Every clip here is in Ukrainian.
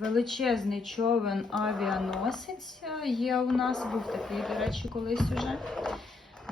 Величезний човен авіаносець є у нас. Був такий, до речі, колись уже.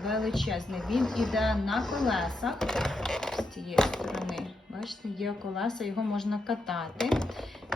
Величезний. Він іде на колесах з цієї сторони. Бачите, є колеса, його можна катати.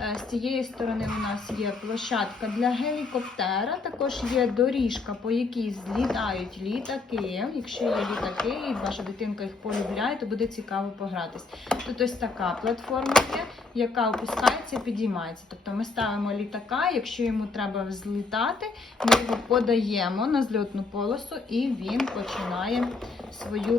Е, З цієї сторони у нас є площадка для гелікоптера. Також є доріжка, по якій злітають літаки. Якщо є літаки і ваша дитинка їх полюбляє, то буде цікаво погратись. Тут ось така платформа є, яка опускається, підіймається. Тобто ми ставимо літака, якщо йому треба злітати, ми його подаємо на зльотну полосу і він починає свою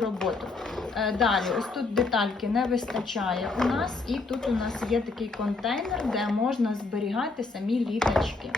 роботу. Е, Далі, ось тут детальки не вистачає у нас, і тут у нас є такий контейнер, де можна зберігати самі літачки.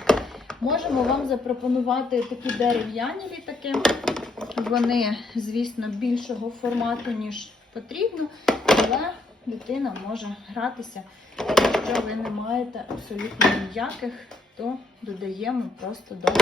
Можемо вам запропонувати такі дерев'яні літаки. Вони, звісно, більшого формату, ніж потрібно, але дитина може гратися. Якщо ви не маєте абсолютно ніяких, то додаємо просто до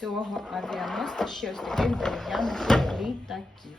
цього авіаносця ще ось таких дерев'яних літаків.